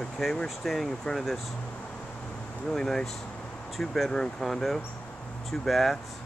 Okay, we're standing in front of this really nice two bedroom condo, two baths,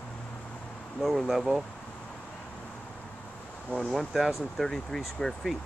lower level, on 1,033 square feet.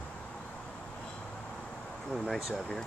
It's really nice out here.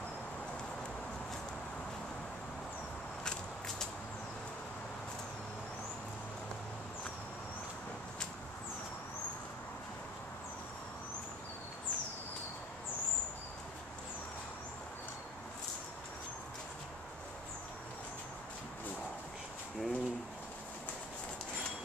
And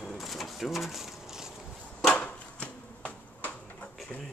front door. Okay.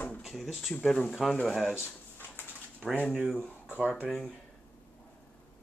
Okay, this two bedroom condo has brand new carpeting,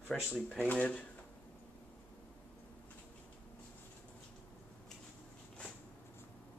freshly painted.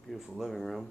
Beautiful living room.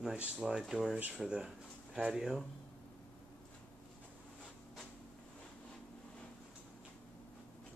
Nice slide doors for the patio.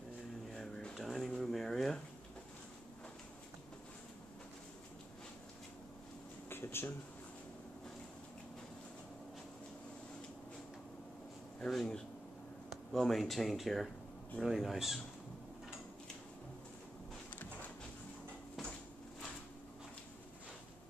And you have your dining room area. Kitchen. Everything is well maintained here. Really nice.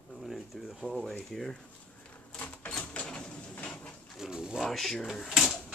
Going in through the hallway here. Washer,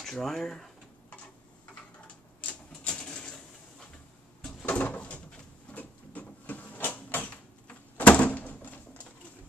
dryer.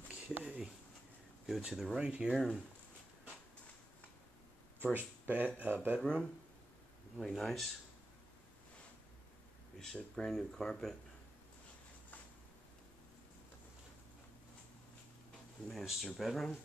Okay, go to the right here. First bed, uh, bedroom, really nice. You said brand new carpet. Master bedroom.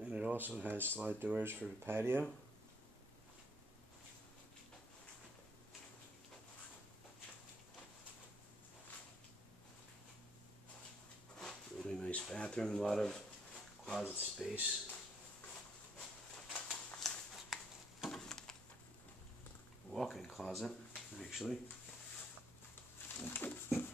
And it also has slide doors for the patio. Really nice bathroom, a lot of closet space. Walk-in closet, actually.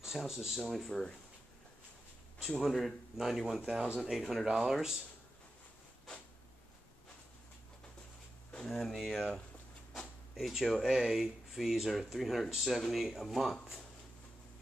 This house is selling for two hundred ninety-one thousand eight hundred dollars. And the uh, HOA fees are three hundred seventy a month.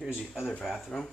Here's the other bathroom,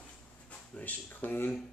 nice and clean.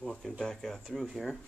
Walking back out through here.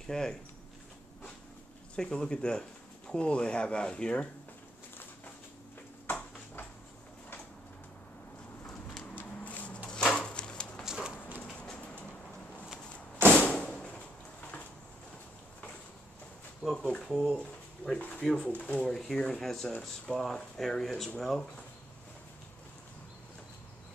Okay. Let's take a look at the pool they have out here. Local pool, right, beautiful pool right here and has a spa area as well.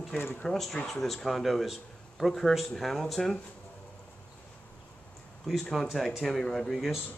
Okay, the cross streets for this condo is Brookhurst and Hamilton. Please contact Tammy Rodriguez,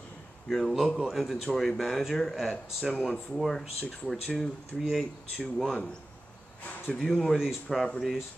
your local inventory manager at 714-642-3821. To view more of these properties,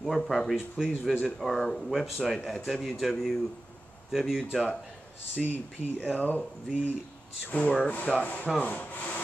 more properties, please visit our website at www.cplvtour.com.